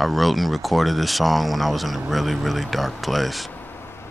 I wrote and recorded this song when I was in a really, really dark place.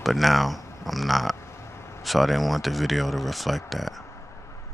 But now, I'm not. So I didn't want the video to reflect that.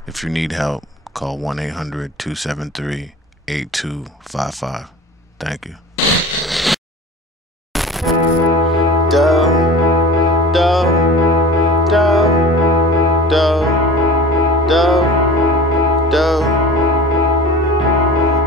If you need help, call 1 800 273 8255. Thank you.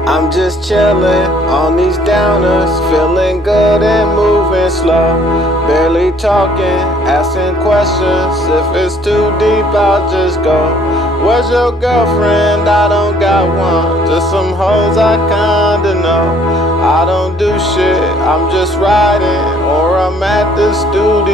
I'm just chillin' on these downers, feeling good and moving slow. Barely talking, asking questions. If it's too deep, I'll just go. Where's your girlfriend? I don't got one. Just some hoes I kinda know. I don't do shit, I'm just riding, or I'm at the studio.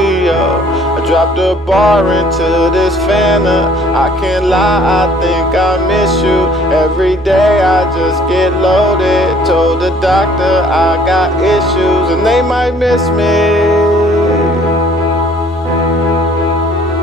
Dropped a bar into this Fanta. I can't lie, I think I miss you. Every day I just get loaded. Told the doctor I got issues, and they might miss me.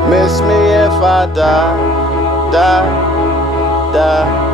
Miss me if I die, die, die.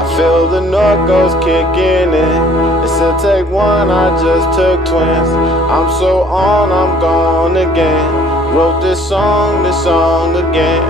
I feel the Norcos kicking in. It said take one, I just took twins. I'm so on, I'm gone again. Wrote this song, this song again.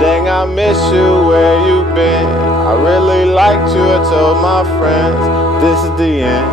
Dang, I miss you, where you been? I really liked you, I told my friends. This is the end.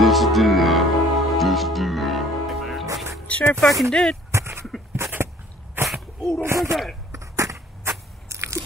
This is the end. This is the end. Sure fucking did. Oh, don't break that.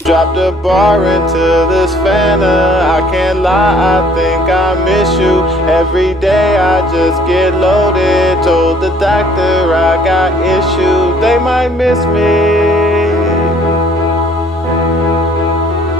Dropped a bar into this Fanta. I can't lie, I think I miss you. Every day I just get loaded. Told the doctor I got issues. They might miss me.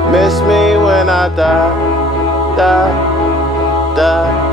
Miss me when I die, die, die.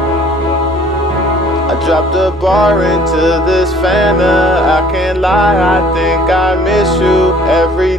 I dropped a bar into this Fanta. I can't lie, I think I miss you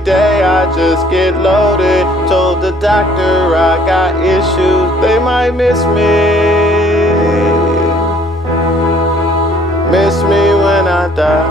day I just get loaded. Told the doctor I got issues, they might miss me. Miss me when I die,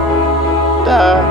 die,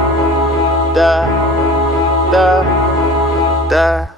die, die, die.